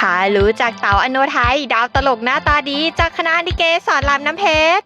พารู้จากเต๋าอโนไทย ดาวตลกหน้าตาดี จากคณะลิเกสอนรามน้ำเพชร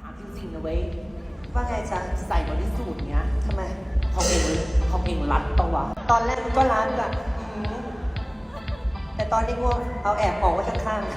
ถามจริงๆนะเว้ยว่าไงจ๊ะใส่บริสุทธิ์เนี้ยทำไมเขาเองเขาเองรัดตัวตอนแรกมันก็รัดอะอืมแต่ตอนนี้ง่วงเอาแอบออกไว้ข้างๆ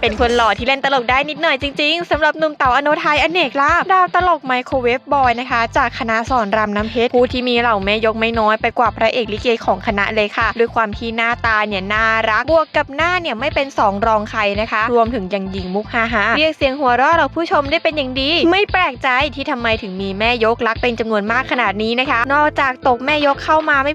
เป็นคนหล่อที่เล่นตลกได้นิดหน่อยจริงๆสำหรับหนุ่มเต๋าอโนไทยอเนกลาบดาวตลกไมโครเวฟบอยนะคะ จากคณะสอนรามน้ำเพชรผู้ที่มีเหล่าแม่ยกไม่น้อยไปกว่าพระเอกลิเกของคณะเลยค่ะ ด้วยความที่หน้าตาเนี่ยน่ารักบวกกับหน้าเนี่ยไม่เป็นสองรองใครนะคะ รวมถึงยังยิงมุกฮาฮาเรียกเสียงหัวเราะเราผู้ชมได้เป็นอย่างดี ไม่แปลกใจที่ทำไมถึงมีแม่ยกรักเป็นจำนวนมากขนาดนี้นะคะ นอกจากตกแม่ยกเข้ามาไม่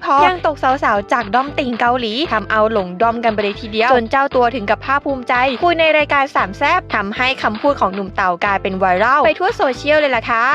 พอยังตกสาวๆจากด้อมติ่งเกาหลีทำเอาหลงด้อมกันไปเลยทีเดียวจนเจ้าตัวถึงกับภาคภูมิใจคุยในรายการสามแซบทำให้คำพูดของหนุ่มเต่ากลายเป็นไวรัลไปทั่วโซเชียลเลยล่ะค่ะ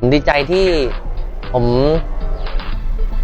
ผมดีใจที่ผม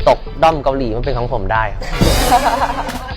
ตกด้อมเกาหลีมันเป็นของผมได้ครับ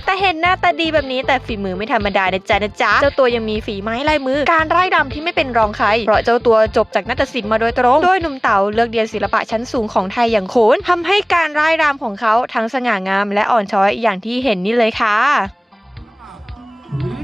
แต่เห็นหน้าตาดีแบบนี้แต่ฝีมือไม่ธรรมดานะจ๊ะนะจ๊ะ เจ้าตัวยังมีฝีไม้ลายมือ การไร้รำที่ไม่เป็นรองใคร เพราะเจ้าตัวจบจากนาฏศิลป์มาโดยตรง โดยหนุ่มเต๋าเลือกเรียนศิลปะชั้นสูงของไทยอย่างโขนทำให้การไร้รำของเขาทั้งสง่างามและอ่อนช้อยอย่างที่เห็นนี่เลยค่ะหรือ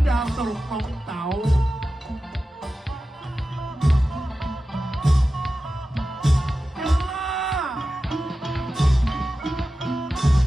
ดาวตลกตรงเต๋าเอ็มม่า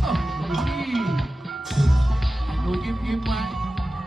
โอ้โหดูยิ้มยิ้มๆไว้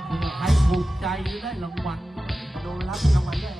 เผื่อใครถูกใจได้รางวัลโดนรับรางวัลได้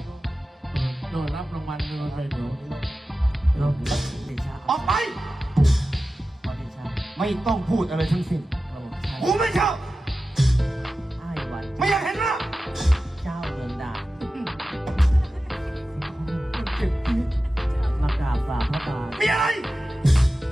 โดนรับรางวัลเลยไปดูออกไป ไม่ต้องพูดอะไรทั้งสิ้นกูไม่ชอบ ฝ่าพระบาทมีอะไร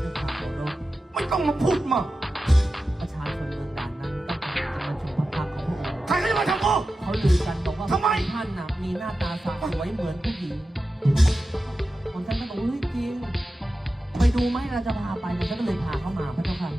ด้วยความเคารพไม่ต้องมาพูดมาประชาชนเมืองดานนั้นต้องการจะมาชมพระพักตร์ของพระองค์ใครเขาจะมาทำกู เขาลือกันบอกว่าทำไม ท่านน่ะมีหน้าตาสวยเหมือนผู้หญิงผมท่านก็บอกเฮ้ยจริงไปดูไหมเราจะพาไปผมท่านก็เลยพาเข้ามาพระเจ้าค่ะ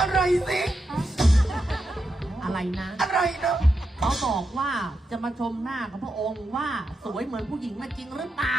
อะไรสิอะไรนะ อะไรนะเขาบอกว่าจะมาชมหน้าของพระองค์ว่าสวยเหมือนผู้หญิงน่ะจริงหรือเปล่า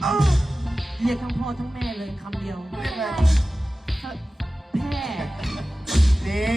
เนี่ยเออเรียกทั้งพ่อทั้งแม่เลยคำเดียวเรียกไงแพ่นี่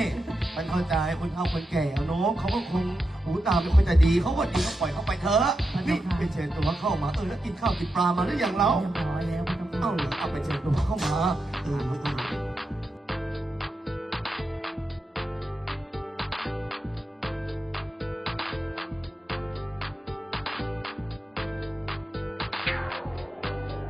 มันเข้าใจคนเฒ่าคนแก่อะเนาะเขาก็คงหูตาไม่ค่อยจะดีเขาว่าดีก็ปล่อยเขาไปเถอะนี่ไปเชิญตัวเข้ามาเออแล้วกินข้าวกินปลามาหรือยังเราเรียบร้อยแล้วพระเจ้าเอ้าค่ะเหรอเอาไปเชิญตัวเข้ามาเออเออ